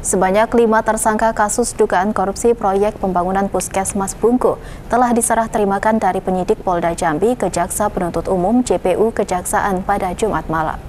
Sebanyak lima tersangka kasus dugaan korupsi proyek pembangunan Puskesmas Bungku telah diserah terimakan dari penyidik Polda Jambi ke Jaksa Penuntut Umum JPU Kejaksaan pada Jumat malam.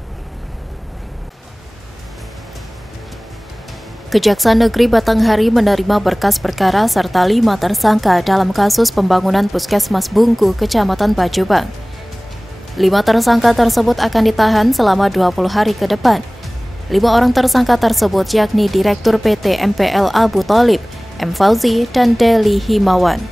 Kejaksaan Negeri Batanghari menerima berkas perkara serta lima tersangka dalam kasus pembangunan Puskesmas Bungku, Kecamatan Bajubang. Lima tersangka tersebut akan ditahan selama 20 hari ke depan Lima orang tersangka tersebut yakni Direktur PT MPL Abu Talib, M. Fauzi, dan Deli Himawan.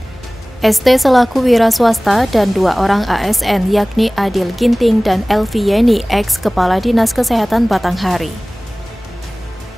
ST selaku wira swasta dan dua orang ASN yakni Adil Ginting dan Elvi Yeni, ex Kepala Dinas Kesehatan Batanghari.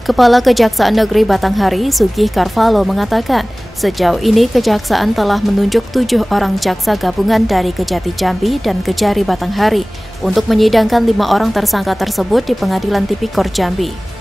Kepala Kejaksaan Negeri Batanghari, Sugih Carvalho mengatakan, sejauh ini Kejaksaan telah menunjuk tujuh orang jaksa gabungan dari Kejati Jambi dan Kejari Batanghari untuk menyidangkan lima orang tersangka tersebut di Pengadilan Tipikor Jambi.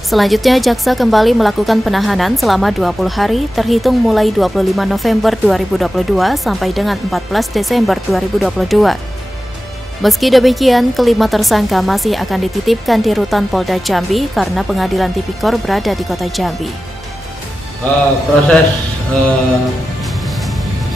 Selanjutnya, jaksa kembali melakukan penahanan selama 20 hari terhitung mulai 25 November 2022 sampai dengan 14 Desember 2022. Meski demikian, kelima tersangka masih akan dititipkan di rutan Polda Jambi karena pengadilan tipikor berada di kota Jambi. Uh, proses uh,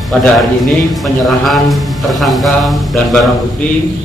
pada hari ini penyerahan tersangka dan barang bukti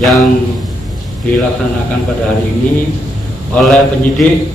yang dilaksanakan pada hari ini oleh penyidik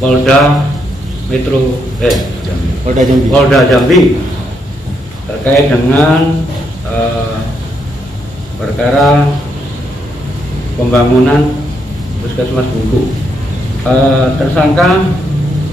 Polda Metro eh Polda Jambi, Polda Jambi terkait dengan uh, perkara pembangunan puskesmas Bungku. E, tersangka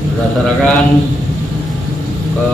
berdasarkan ke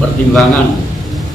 pertimbangan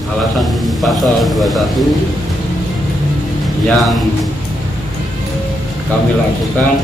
alasan pasal 21 yang kami lakukan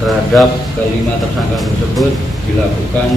terhadap kelima tersangka tersebut dilakukan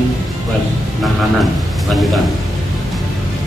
penahanan lanjutan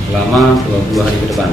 selama 20 hari ke depan.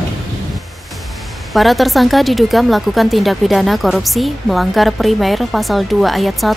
Para tersangka diduga melakukan tindak pidana korupsi, melanggar primer pasal 2 ayat 1,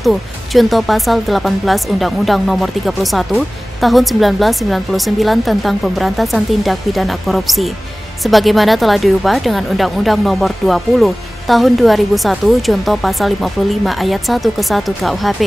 contoh pasal 18 Undang-Undang Nomor 31 Tahun 1999 tentang pemberantasan tindak pidana korupsi. Sebagaimana telah diubah dengan Undang-Undang Nomor 20 Tahun 2001 contoh pasal 55 ayat 1 ke 1 KUHP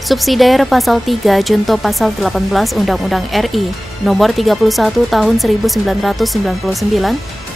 Subsidiar Pasal 3 Junto Pasal 18 Undang-Undang RI Nomor 31 Tahun 1999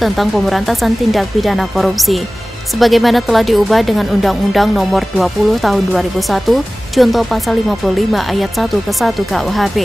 tentang pemberantasan tindak pidana korupsi sebagaimana telah diubah dengan Undang-Undang Nomor 20 Tahun 2001 Junto Pasal 55 ayat 1 ke 1 KUHP.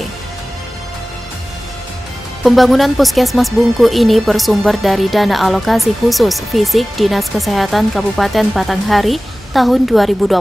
Pembangunan Puskesmas Bungku ini bersumber dari dana alokasi khusus fisik Dinas Kesehatan Kabupaten Batanghari tahun 2020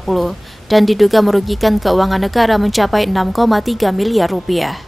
dan diduga merugikan keuangan negara mencapai 6,3 miliar rupiah.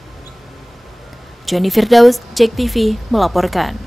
Johnny Firdaus, Cek TV, melaporkan.